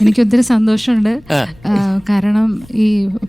എനിക്ക് ഒത്തിരി സന്തോഷമുണ്ട് കാരണം ഈ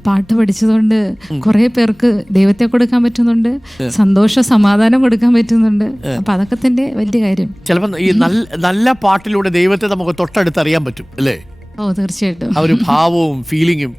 പാട്ട് പഠിച്ചതുകൊണ്ട് കുറെ പേർക്ക് ദൈവത്തെ കൊടുക്കാൻ പറ്റുന്നുണ്ട് സന്തോഷ സമാധാനം കൊടുക്കാൻ പറ്റുന്നുണ്ട്. അപ്പൊ അതൊക്കെ തന്നെ വലിയ കാര്യം. ചിലപ്പോ ഈ നല്ല നല്ല പാട്ടിലൂടെ ദൈവത്തെ നമുക്ക് തൊട്ടടുത്ത് അറിയാൻ പറ്റും അല്ലേ? ഓ തീർച്ചയായിട്ടും. ആ ഒരു ഭാവവും ഫീലിങ്ങും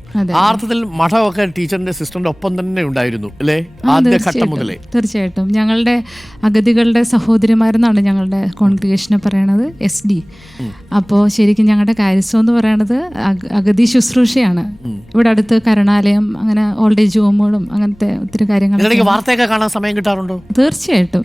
ആർത്ഥത്തിൽ മഠമൊക്കെ ടീച്ചറിന്റെ സിസ്റ്ററിന്റെ ഒപ്പം തന്നെ ഉണ്ടായിരുന്നു അല്ലേ? ആദ്യ ഘട്ടം. മുതലേ. തീർച്ചയായിട്ടും. ഞങ്ങളുടെ അഗതികളുടെ സഹോദരിമാരെന്നാണ് ഞങ്ങളുടെ കോൺഗ്രിഗേഷനെ പറയണത് എസ് ഡി അപ്പോ ശരിക്കും ഞങ്ങളുടെ കാര്യസ്ഥം എന്ന് പറയണത് അഗതി ശുശ്രൂഷയാണ്. ഇവിടെ അടുത്ത് കരുണാലയം അങ്ങനെ ഓൾഡ് ഏജ് ഹോമുകളും അങ്ങനത്തെ ഒത്തിരി കാര്യങ്ങൾ വാർത്തയൊക്കെ കാണാൻ സമയം കിട്ടാറുണ്ടോ? തീർച്ചയായിട്ടും.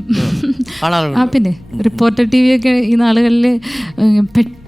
ആ പിന്നെ റിപ്പോർട്ടർ ടി വി ഒക്കെ ഈ നാളുകളിൽ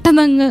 പെട്ടെന്ന് അങ്ങ്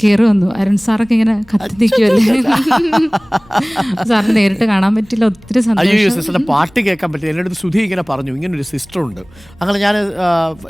കയറി വന്നു. അരുൺ സാറൊക്കെ ഇങ്ങനെ കത്തി നിൽക്കുമല്ലേ സാറിന് നേരിട്ട് കാണാൻ പറ്റില്ല. ഒത്തിരി അയ്യോ സിസ്റ്ററിന്റെ പാട്ട് കേൾക്കാൻ പറ്റില്ല. എന്റെ അടുത്ത് സുധി ഇങ്ങനെ പറഞ്ഞു. ഇങ്ങനെ ഒരു സിസ്റ്റർ ഉണ്ട്. അങ്ങനെ ഞാൻ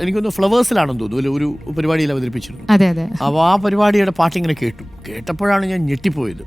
എനിക്കൊന്ന് ഫ്ലവേഴ്സിലാണെന്ന് തോന്നുന്നു. ഒരു പരിപാടിയിൽ അവതരിപ്പിച്ചിരുന്നു. അതെ അതെ. അപ്പോൾ ആ പരിപാടിയുടെ പാട്ട് ഇങ്ങനെ കേട്ടു. കേട്ടപ്പോഴാണ് ഞാൻ ഞെട്ടിപ്പോയത്.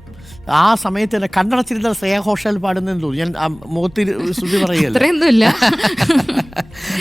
ആ സമയത്ത് തന്നെ കണ്ണടച്ചിരുന്ന ശ്രേയഘോഷാൽ പാടുന്നതെന്ന് തോന്നുന്നു. ഞാൻ മുഖത്തിൽ സുധി പറയുകയല്ല? അത്രയൊന്നുമില്ല.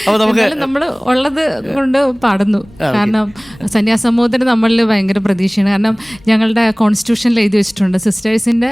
അപ്പോൾ നമുക്ക് നമ്മൾ ഉള്ളത് കൊണ്ട് പാടുന്നു. കാരണം സന്യാസമൂഹത്തിന് നമ്മളിൽ ഭയങ്കര പ്രതീക്ഷയാണ്. കാരണം ഞങ്ങളുടെ കോൺസ്റ്റിറ്റ്യൂഷനിൽ എഴുതി വെച്ചിട്ടുണ്ട്. സിസ്റ്റേഴ്സിന്റെ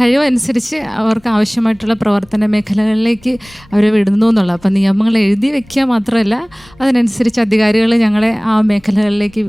കഴിവനുസരിച്ച് അവർക്ക് ആവശ്യമായിട്ടുള്ള പ്രവർത്തന മേഖലകളിലേക്ക് അവരെ വിടുന്നു എന്നുള്ളത്. അപ്പം നിയമങ്ങൾ എഴുതി വെക്കുക മാത്രമല്ല അതിനനുസരിച്ച് അധികാരികൾ ഞങ്ങളെ ആ മേഖലകളിലേക്ക്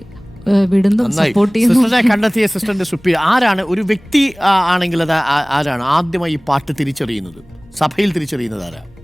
വിടുന്നു സപ്പോർട്ട് ചെയ്യുന്നു. കണ്ടെത്തിയ സിസ്റ്ററിന്റെ സുപ്പി ആരാണ്? ഒരു വ്യക്തി ആണെങ്കിൽ അത് ആരാണ്? ആദ്യമായി ഈ പാട്ട് തിരിച്ചറിയുന്നത്? സഭയിൽ തിരിച്ചറിയുന്നത് ആരാ? ആ,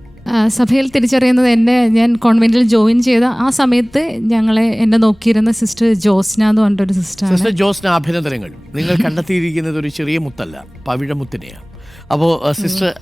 സഭയിൽ തിരിച്ചറിയുന്നത് എന്നെ ഞാൻ കോൺവെന്റിൽ ജോയിൻ ചെയ്ത ആ സമയത്ത് ഞങ്ങളെ എന്നെ നോക്കിയിരുന്ന സിസ്റ്റർ ജോസ്ന എന്ന് പറഞ്ഞൊരു സിസ്റ്റർ സിസ്റ്റർ ജോസ്ന അഭിനന്ദനങ്ങൾ. നിങ്ങൾ കണ്ടെത്തിയിരിക്കുന്നത് ഒരു ചെറിയ മുത്തല്ല പവിഴമുത്തിനെയാണ്. അപ്പോൾ സിസ്റ്റർ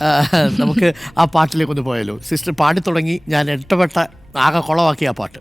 നമുക്ക് ആ പാട്ടിലേക്ക് ഒന്ന് പോയാലോ. സിസ്റ്റർ പാടി തുടങ്ങി ഞാൻ ഇഷ്ടപ്പെട്ട ആകെ കുളമാക്കി ആ പാട്ട്.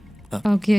ഓക്കെ.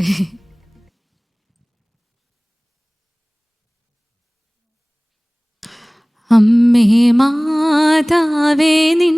അമ്മേ മാതാവേ നിൻ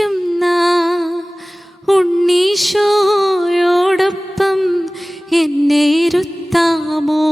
കയ്യിലിരിക്കുന്ന ഉണ്ണീശോയോടൊപ്പം എന്നെ ഇരുത്താമോ?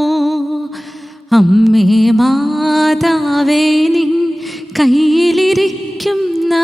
അമ്മേ മാതാവേ നിൻ കയ്യിലിരിക്കുന്ന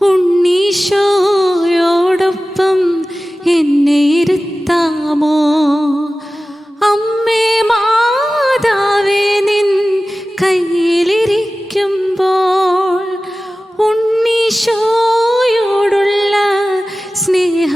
ഉണ്ണീശോയോടൊപ്പം എന്നെ ഇരുത്താമോ?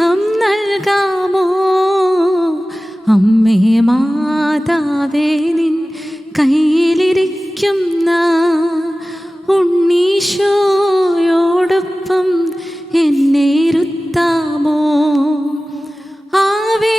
സ്നേഹം നൽകാമോ? അമ്മേ മാതാവേ നിൻ കയ്യിലിരിക്കുന്ന ഉണ്ണീശോയോടൊപ്പം എന്നെ ഇരുത്താമോ? Ave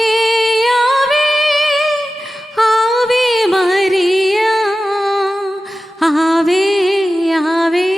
Ave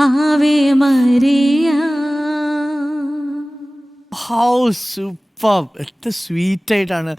Ave Maria. How super എത്ര സ്വീറ്റായിട്ടാണ്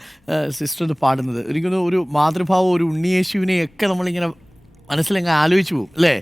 സിസ്റ്റർ ഇത് പാടുന്നത്. എനിക്കൊന്ന് ഒരു മാതൃഭാവം ഒരു ഉണ്ണിയേശുവിനെയൊക്കെ നമ്മളിങ്ങനെ മനസ്സിലങ്ങ് ആലോചിച്ചു പോകും അല്ലേ?